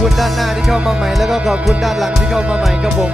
คุณด้านหน้าที่เข้ามาใหม่ แล้วก็ขอบคุณด้านหลังที่เข้ามาใหม่ครับผม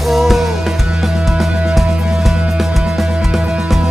โอ้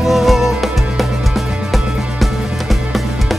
โอ้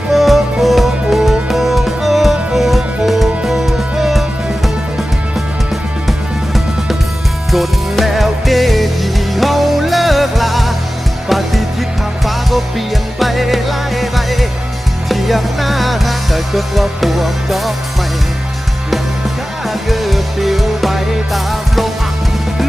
โอ้โอ้โอ้โอ้โอ้โอ้โอ้โอ้จนแล้วเด้ที่เฮาเลิกลาปฏิทินทางฟ้าก็เปลี่ยนไปไล่ ยงหน้าหักแต่จนว่าปวกดอกใหม่หลังคาเกือบปิวไปตามลม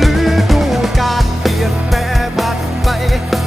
ฤดูกาลเปลี่ยนแปรผันไป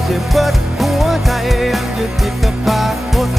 เจ็บเบิดหัวใจยังยึดติดกับบางคน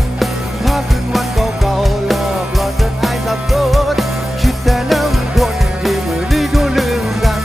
ภาพคืนวันเก่าๆหลอกหลอนจนอายสับสนคิดแต่น้ำคนที่มือนี้ก็ลืมกัน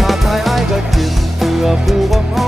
ภาพถ่ายอายก็จิ้มเตือผู้ของเอากับพอ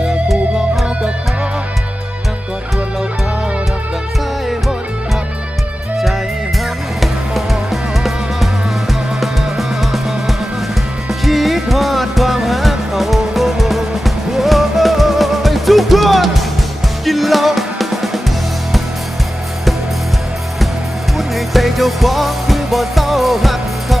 เจ้าของคือบ่เศร้าหักเขา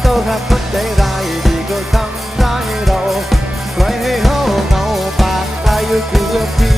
เศร้าหักคนใจร้ายดีก็ทำร้ายเราปล่อยให้เฮาเมาปากตายอยู่เกือบปี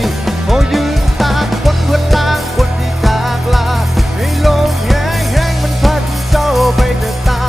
เขายืนตากคนเพื่อนล้างคนที่จากลาให้ลมแห้งแห้งมันพัดเจ้าไปแต่ตา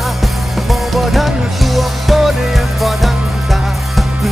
มองบ่ทันสวงโบนยังบ่ทันตา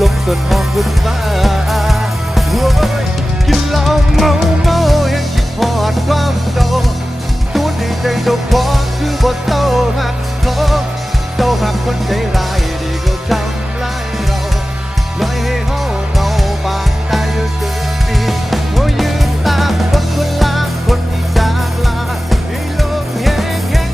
ลมต้นหอมขึ้นฟ้า เจ้าของคือบทเต้าหักเขาเต้าหักคนใจร้าย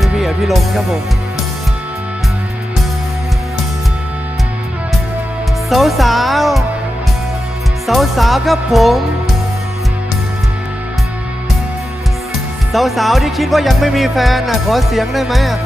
พี่พี่กับพี่ลงครับผมสาวสาวสาวสาวครับผมสาวสาวที่คิดว่ายังไม่มีแฟนนะขอเสียงได้ไหมอะ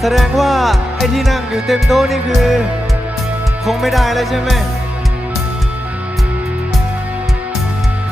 แสดงว่าไอ้ที่นั่งอยู่เต็มโต๊ะนี่คือ คงไม่ได้แล้วใช่ไหม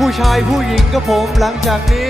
ผู้ชายผู้หญิงก็ผมหลังจากนี้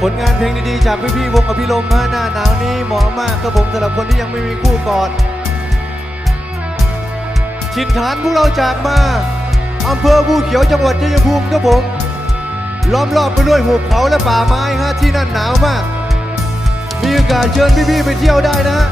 ผลงานเพลงดีๆ จากพี่ๆวงกับพี่ลมฮะหน้าหนาวนี้เหมาะมากก็ผมสำหรับคนที่ยังไม่มีคู่ก่อนชินฐานพวกเราจากมาอำเภอภูเขียวจังหวัดชัยภูมิก็ผมล้อมรอบไปด้วยหุบเขาและป่าไม้ฮะที่นั่นหนาวมาก มีโอกาสเชิญพี่ๆไปเที่ยวได้นะฮะ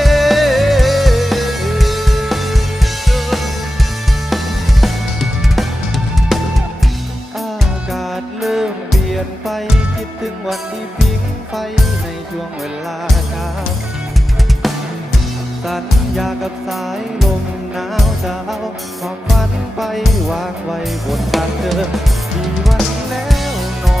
างไว้บนทางเดินกี่วันแล้วหนอ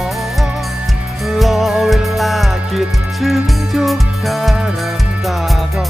รอเวลาคิดถึงทุกทาน้ำตาก็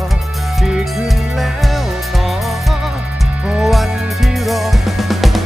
กี่คืนแล้วหนอ วันที่รอ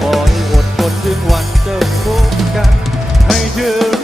คอยอดทนถึงวันเจอพบกัน ให้เธอ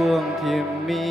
่วงที่มี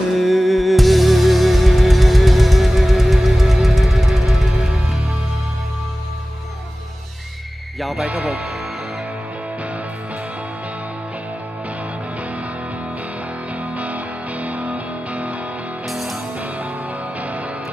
อยาวไปครับผม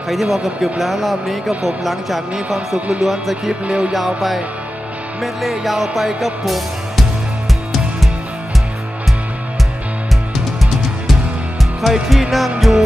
ใครที่มอกกับกึบแล้วรอบนี้ก็ผมหลังจากนี้ความสุขล้วนๆสคริปเร็วยาวไป เม็ดเล่ยาวไปก็ผม ใครที่นั่งอยู่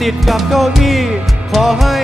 ติดกับเก้าอี้ขอให้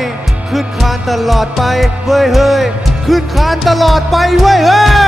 ขึ้นคานตลอดไปเว้ยเฮ้ย ขึ้นคานตลอดไปเว้ยเฮ้ย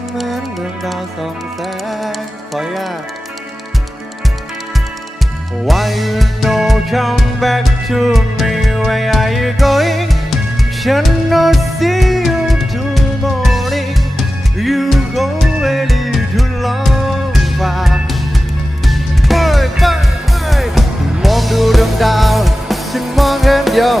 ดียว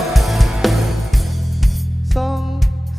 ส่อง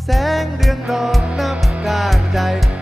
แสงเรืองรองนับกลางใจ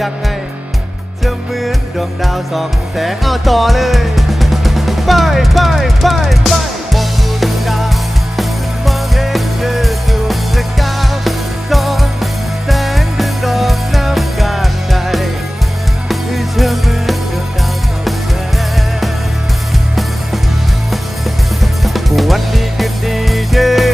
ยังไงเธอเหมือนดวงดาวส่องแสงเอาต่อเลย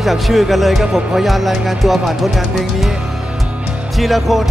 รู้จักชื่อกันเลยครับผมขออนุญาตรายงานตัวผ่านผลงานเพลงนี้ทีละคน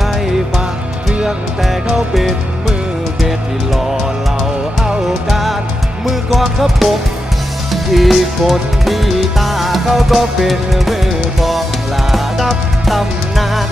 ช่ปากเครื่องแต่เขาเป็นมือเบ็ดที่หล่อเราเอาการ มือกองเขาปกอีกคนที่ตาเขาก็เป็นมือกองลาดับตำนาน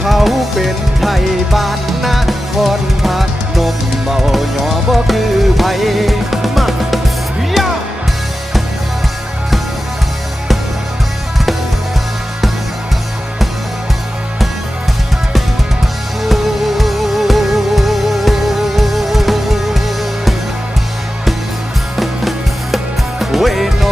เขาเป็นไทยบ้านนะคนพัดนมเบาหยอบ่คือไผ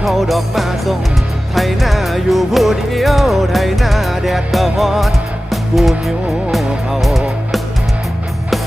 เขาดอกมาส่ง ไทยหน้าอยู่ผู้เดียว ไทยหน้าแดดก็ฮอนกูหิวเขา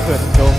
เกินตรง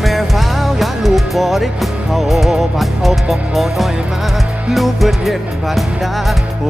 แม่ฟ้าวยานลูกบ่ได้กินเขาผัดเอากองขอหน่อยมา ลูกเพื่อนเห็นพันดา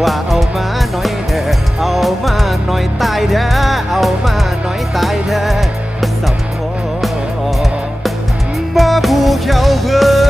ว่าเอามาหน่อยแท้เอามาหน่อยตายแท้เอามาหน่อยตายแท้ สับพอบ่ผู้เขียวเพื่อ